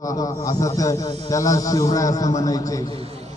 असं त्याला शिवराय असं म्हणायचे.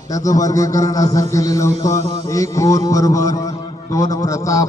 त्याचं वर्गीकरण असं केलेलं होतं. एक होन बरोबर दोन प्रताप.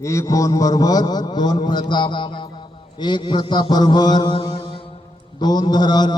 एक होन बरोबर दोन प्रताप. एक प्रताप बरोबर दोन धरण.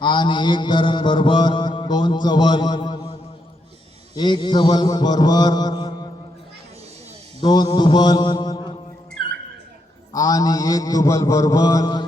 आणि एक धरण बरोबर दोन चवल. एक चवल बरोबर दोन दुबल. आणि एक दुबल बरोबर.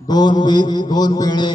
दोन बी दोन बेळे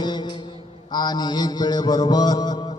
आणि एक बेळे बरोबर.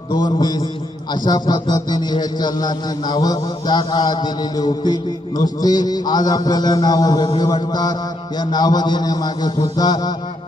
दोन बीस अशा पद्धतीने हे चलनाची नावं त्या काळात दिलेली होती. नुसती आज आपल्याला नावं वेगळी वाटतात. या नावं देण्यामागे सुद्धा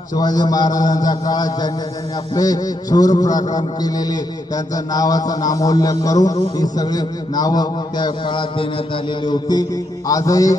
शिवाजी महाराजांच्या काळात ज्यांनी त्यांनी आपले शूर पराक्रम केलेले त्यांचं नावाचं नामोल्य करून ही सगळी नावं त्या काळात देण्यात आलेली होती. आजही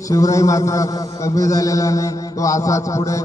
शिवराई मात्र कमी झालेला नाही तो असाच पुढे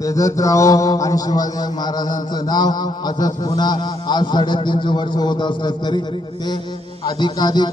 तेजत राहो आणि शिवाजी महाराजांचं नाव असंच पुन्हा आज साडेतीनशे वर्ष होत असले तरी ते अधिकाधिक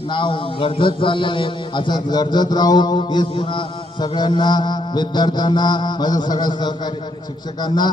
नाव गरजत चाललेले असंच गरजत राहो हेच पुन्हा सगळ्यांना विद्यार्थ्यांना माझ्या सगळ्या सहकारी शिक्षकांना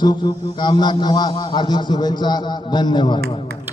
शुभ कामना किंवा हार्दिक शुभेच्छा. धन्यवाद.